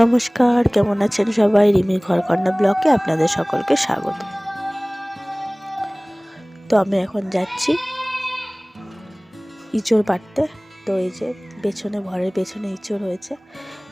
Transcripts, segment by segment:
নমস্কার, কেমন আছেন সবাই? রিমির ঘরকন্যা ব্লকে আপনাদের সকলকে স্বাগত। তো আমি এখন যাচ্ছি ইঁচড় পাড়তে তো এই যে পেছনে, ঘরের পেছনে ইঁচড় হয়েছে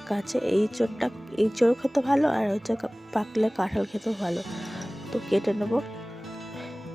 কাছে এই চোরটা এই চোর খেতে ভালো আর হচ্ছে পাকলে কাঁঠাল খেতেও ভালো। তো কেটে নেব।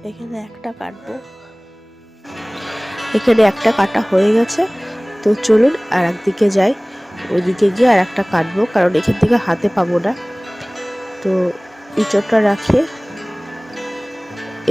এখানে একটা কাটবো। এখানে একটা কাটা হয়ে গেছে। তো চলুন আর একদিকে যাই। ওইদিকে গিয়ে আর একটা কাটবো, কারণ এখান থেকে হাতে পাবো না। তো ইঁচড়টা রাখে,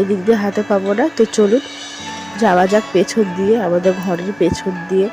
এদিক দিয়ে হাতে পাবো না। তো চলুন, যাওয়া যাক পেছন দিয়ে, আমাদের ঘরের পেছন দিয়ে।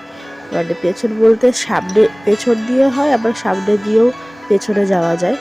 মানে পেছন বলতে সামনে, পেছন দিয়ে হয়, আবার সামনে দিয়েও পেছনে যাওয়া যায়।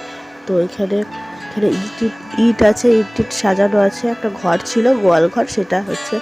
তো এখানে এখানে ইট ইট আছে, ইট সাজানো আছে, একটা ঘর ছিল, গোয়াল ঘর, সেটা হচ্ছে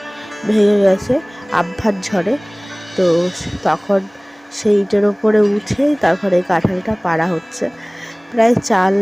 ভেঙে গেছে, আবহার ঝড়ে। তো তখন সেই ইটের ওপরে উঠে তারপরে এই কাঁঠালটা পাড়া হচ্ছে। প্রায় চাল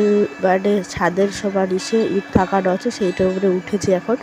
মানে ছাদের সবার ইসে ইট থাকানো আছে, সেইটার উপরে উঠেছে এখন।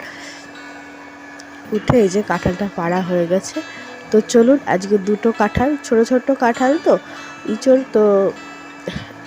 উঠে এই যে কাঁঠালটা পাড়া হয়ে গেছে। তো চলুন, আজকে দুটো কাঁঠাল, ছোট ছোট কাঁঠাল তো, ইঁচড় তো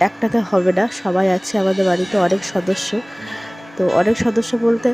একটাতে হবে না, সবাই আছে, আমাদের বাড়িতে অনেক সদস্য। তো অনেক সদস্য বলতে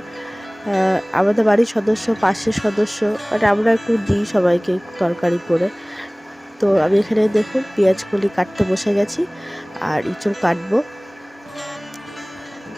আমাদের বাড়ির সদস্য, পাশের সদস্য মানে আমরা একটু দিই সবাইকে তরকারি করে। তো আমি এখানে দেখুন পেঁয়াজ কলি কাটতে বসে গেছি আর ইঁচড় কাটবো।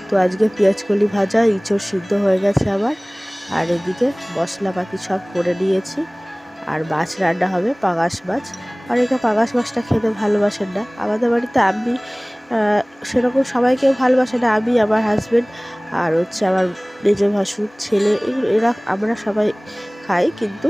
তো আজকে পেঁয়াজ কলি ভাজা, ইঁচড় সিদ্ধ হয়ে গেছে আবার। আর এদিকে মশলাপাতি সব করে নিয়েছি। আর মাছ রান্না হবে, পাঙাশ মাছ। অনেকে পাঙাশ মাছটা খেতে ভালোবাসেন না। আমাদের বাড়িতে আমি সেরকম সবাই কেউ ভালোবাসে না। আমি, আমার হাজবেন্ড আর হচ্ছে আমার মেজ ভাসুর, ছেলে এরা, আমরা সবাই খাই। কিন্তু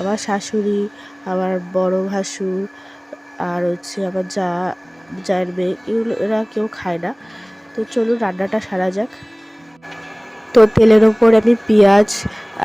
আমার শাশুড়ি আমার বড় ভাসুর আর হচ্ছে আমার যা জায়ের মেয়ে, এগুলো এরা কেউ খায় না। তো চলুন রান্নাটা সারা যাক। তো তেলের ওপর আমি পেঁয়াজ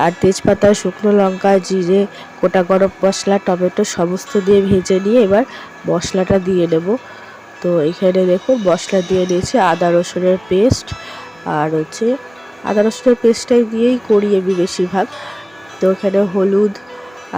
আর তেজপাতা, শুকনো লঙ্কা, জিরে, গোটা গরম মশলা, টমেটো সমস্ত দিয়ে ভেজে নিয়ে এবার মশলাটা দিয়ে নেব। তো এখানে দেখুন মশলা দিয়ে নিয়েছি আদা রসুনের পেস্ট আর হচ্ছে আদা রসুনের পেস্টটাই দিয়েই করি আমি বেশিরভাগ। তো এখানে হলুদ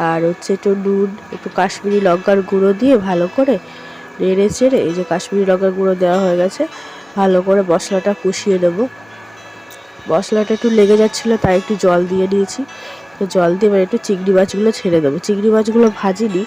আর হচ্ছে একটু নুন, একটু কাশ্মীরি লঙ্কার গুঁড়ো দিয়ে ভালো করে নেড়ে চেড়ে এই যে কাশ্মীরি লঙ্কার গুঁড়ো দেওয়া হয়ে গেছে, ভালো করে মশলাটা কষিয়ে নেব। মশলাটা একটু লেগে যাচ্ছিল, তাই একটু জল দিয়ে নিয়েছি। তো জল দিয়ে এবার একটু চিংড়ি মাছগুলো ছেড়ে দেবো। চিংড়ি মাছগুলো ভাজিনি,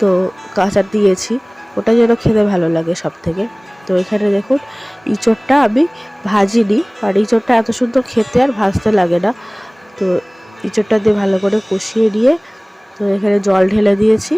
তো কাঁচা দিয়েছি। ওটা যেন খেতে ভালো লাগে সব থেকে তো এখানে দেখুন, ইঁচড়টা আমি ভাজিনি, আর ইঁচড়টা এত সুন্দর খেতে আর ভাজতে লাগে না। তো ইঁচড়টা দিয়ে ভালো করে কষিয়ে নিয়ে তো এখানে জল ঢেলে দিয়েছি।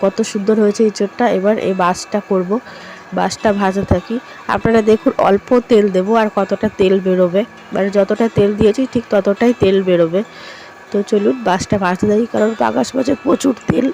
কত সুন্দর হয়েছে ইঁচড়টা এবার এই মাছটা করব। মাছটা ভাজা থাকি। আপনারা দেখুন, অল্প তেল দেবো আর কতটা তেল বেরোবে। মানে যতটা তেল দিয়েছি, ঠিক ততটাই তেল বেরোবে। তো চলুন মাছটা ভাজতে থাকি। কারণ পাঙাশ মাছে প্রচুর তেল।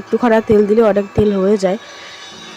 একটুখানা তেল দিলে অনেক তেল হয়ে যায়।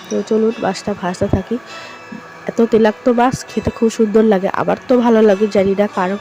তো চলুন মাছটা ভাজতে থাকি। এত তেলাক্ত মাছ খেতে খুব সুন্দর লাগে। আমার তো ভালো লাগে, জানি না কারণ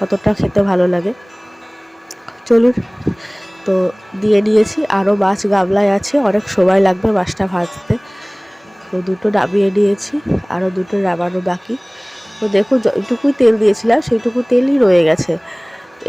কতটা খেতে ভালো লাগে। চলুন। তো দিয়ে নিয়েছি। আরও মাছ গামলায় আছে। অনেক সময় লাগবে মাছটা ভাজতে। তো দুটো নামিয়ে নিয়েছি। আরও দুটো নামানো বাকি। তো দেখুন যতটুকুই তেল দিয়েছিলাম। সেইটুকু তেলই রয়ে গেছে।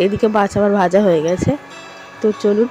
এদিকে মাছ আমার ভাজা হয়ে গেছে। তো চলুন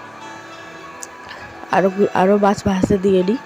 আরও আরও মাছ ভাজতে দিয়ে নিই।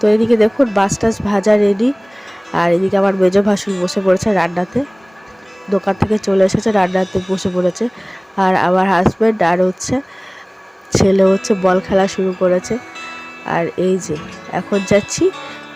তো এদিকে দেখুন, মাছ টাছ ভাজা রেডি আর এদিকে আমার মেজো ভাসুর বসে পড়েছে রান্নাতে। দোকান থেকে চলে এসেছে রান্নাতে বসে পড়েছে। আর আমার হাজব্যান্ড আর হচ্ছে ছেলে হচ্ছে বল খেলা শুরু করেছে। আর এই যে, এখন যাচ্ছি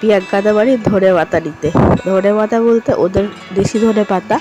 পিয়াঙ্কাদা বাড়ি ধনে পাতা নিতে। ধনে পাতা বলতে ওদের দেশি ধনে পাতা।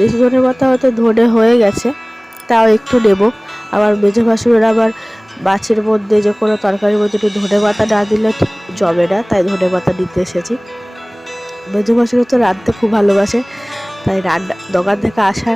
দেশি ধনে পাতা হয়তো ধনে হয়ে গেছে, তাও একটু নেব। আমার মেজো ভাসুরের আবার মাছের মধ্যে যে কোনো তরকারির মধ্যে একটু ধনে পাতা না দিলে জমে না, তাই ধনে পাতা নিতে এসেছি। মেজো ভাসুর তো রাঁধতে খুব ভালোবাসে। তাই রান্না, দোকান থেকে আসা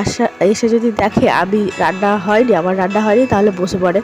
আসা, এসে যদি দেখে আমি রান্না হয়নি, আমার রান্না হয়নি, তাহলে বসে পড়ে।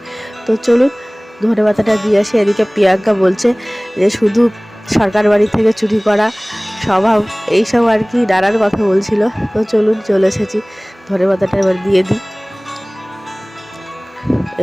তো চলুন, ধনে পাতাটা দিয়ে আসে। এদিকে প্রিয়াঙ্কা বলছে যে শুধু সরকার বাড়ি থেকে চুরি করা স্বভাব এইসব আর কি নানার কথা বলছিল। তো চলুন, চলে এসেছি। ধনে পাতাটা এবার দিয়ে দিই।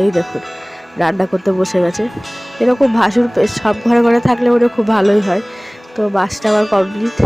এই দেখুন, রান্না করতে বসে গেছে। এরকম ভাসুর সব ঘরে ঘরে থাকলে ওটা খুব ভালোই হয়। তো বাসটা আমার কমপ্লিট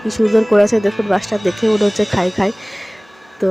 কি সুন্দর করেছে, দেখুন বাসটা দেখে মনে হচ্ছে খাই খাই। তো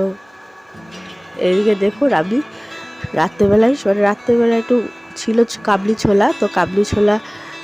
এদিকে দেখুন আমি রাত্রেবেলায় মানে রাত্রেবেলা একটু ছিল কাবলি ছোলা, তো কাবলি ছোলা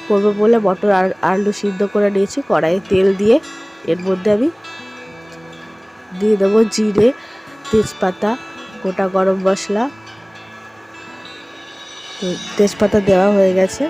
করব বলে মটর আর আলু সিদ্ধ করে নিয়েছি, কড়াইয়ে তেল দিয়ে। এর মধ্যে আমি দিয়ে দেবো জিরে, তেজপাতা, গোটা গরম মশলা। তো তেজপাতা দেওয়া হয়ে গেছে।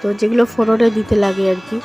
তো যেগুলো ফোড়নে দিতে লাগে আর কি।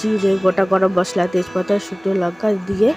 জিরে গোটা গরম মশলা, তেজপাতা, শুকনো লঙ্কা দিয়ে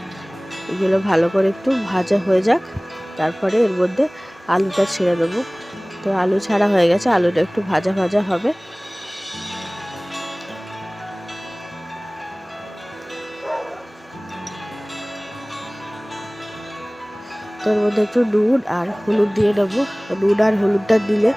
এগুলো ভালো করে একটু ভাজা হয়ে যাক। তারপরে এর মধ্যে আলুটা ছেড়ে দেবো। তো আলু ছাড়া হয়ে গেছে, আলুটা একটু ভাজা ভাজা হবে। তোর মধ্যে একটু নুন আর হলুদ দিয়ে নেব। নুন আর হলুদটা দিলে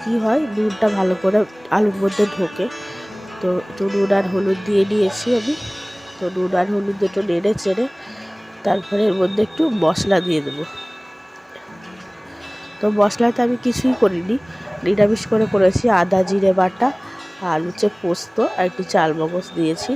কি হয়? নুনটা ভালো করে আলুর মধ্যে ঢোকে। তো একটু নুন আর হলুদ দিয়ে নিয়েছি আমি। তো নুন আর হলুদ একটু নেড়ে চেড়ে তারপরে এর মধ্যে একটু মশলা দিয়ে দেবো। তো মশলাতে আমি কিছুই করিনি। নিরামিষ করে করেছি আদা, জিরে বাটা, আর হচ্ছে পোস্ত আর একটু চাল মগজ দিয়েছি।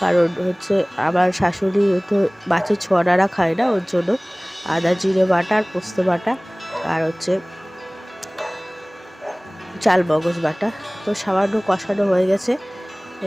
কারণ হচ্ছে আমার শাশুড়ি তো মাছের ছড়ারা খায় না, ওর জন্য আদা, জিরে বাটা আর পোস্ত বাটা আর হচ্ছে চাল, মগজ বাটা। তো সামান্য কষানো হয়ে গেছে।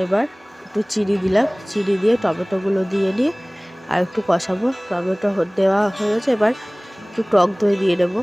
এবার একটু চিনি দিলাম। চিনি দিয়ে টমেটোগুলো দিয়ে নিয়ে আর একটু কষাবো। টমেটো দেওয়া হয়ে গেছে। এবার একটু টক দই দিয়ে নেব।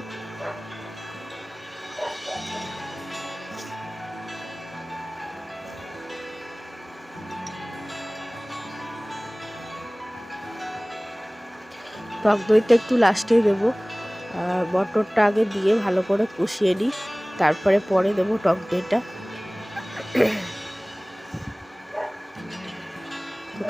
টক দইটা একটু লাস্টেই দেবো। মটরটা আগে দিয়ে ভালো করে কষিয়ে নিই। তারপরে পরে দেবো টক দইটা।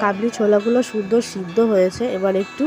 কাবলি ছোলাগুলো সুন্দর সিদ্ধ হয়েছে। এবার একটু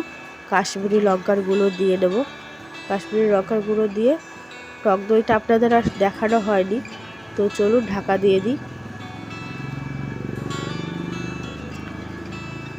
কাশ্মীরি লঙ্কার গুঁড়ো দিয়ে দেব। কাশ্মীরি লঙ্কার গুঁড়ো দিয়ে টক দইটা আপনাদের আর দেখানো হয়নি। তো চলুন ঢাকা দিয়ে দিই।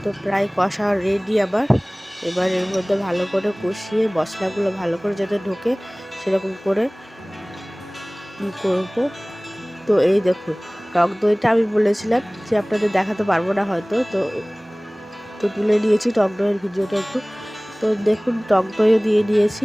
তো প্রায় কষা রেডি আবার। এবার এর মধ্যে ভালো করে কষিয়ে মশলাগুলো ভালো করে যাতে ঢোকে, সেরকম করে করব। তো এই দেখুন টক দইটা আমি বলেছিলাম যে আপনাদের দেখাতে পারব না হয়তো, তো তো তুলে নিয়েছি টক দইয়ের ভিডিওটা একটু। তো দেখুন, টক দইও দিয়ে নিয়েছি।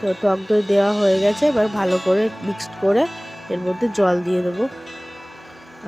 তো টক দই দেওয়া হয়ে গেছে, এবার ভালো করে মিক্সড করে এর মধ্যে জল দিয়ে দেবো।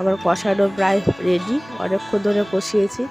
আমার কষানো প্রায় রেডি অনেকক্ষণ ধরে কষিয়েছি।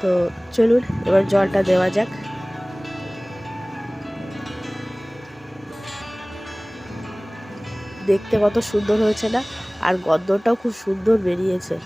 তো চলুন, এবার জলটা দেওয়া যাক। দেখতে কত সুন্দর হয়েছে না? আর গন্ধটাও খুব সুন্দর বেরিয়েছে।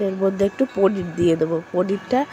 এর মধ্যে একটু পনির দিয়ে দেবো। পনিরটা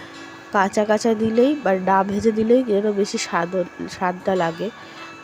কাঁচা কাঁচা দিলেই বা না ভেজে দিলেই যেন বেশি স্বাদ, স্বাদটা লাগে।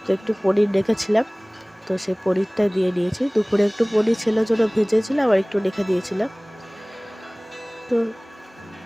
তো একটু পনির রেখেছিলাম। তো সেই পনিরটা দিয়ে নিয়েছি। দুপুরে একটু পনির ছেলের জন্য ভেজেছিলাম আর একটু রেখে দিয়েছিলাম। তো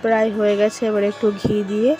প্রায় হয়ে গেছে, এবার একটু ঘি দিয়ে।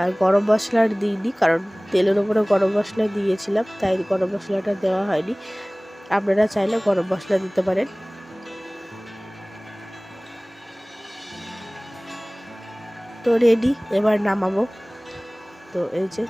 আর গরম মশলা আর দিইনি, কারণ তেলের ওপরে গরম মশলা দিয়েছিলাম, তাই গরম মশলাটা দেওয়া হয়নি। আপনারা চাইলে গরম মশলা দিতে পারেন। তো রেডি এবার নামাবো। তো এই যে,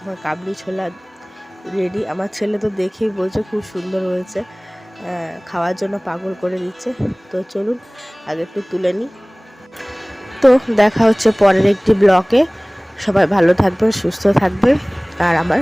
আমার কাবলি ছোলা রেডি আমার ছেলে তো দেখেই বলছে, খুব সুন্দর হয়েছে। খাওয়ার জন্য পাগল করে দিচ্ছে। তো চলুন, আগে একটু তুলে নিই। তো দেখা হচ্ছে পরের একটি ব্লকে। সবাই ভালো থাকবেন, সুস্থ থাকবে আর আমার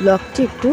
ব্লগটি একটু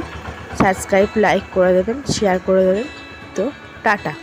সাবস্ক্রাইব, লাইক করে দেবেন শেয়ার করে দেবেন। তো টাটা।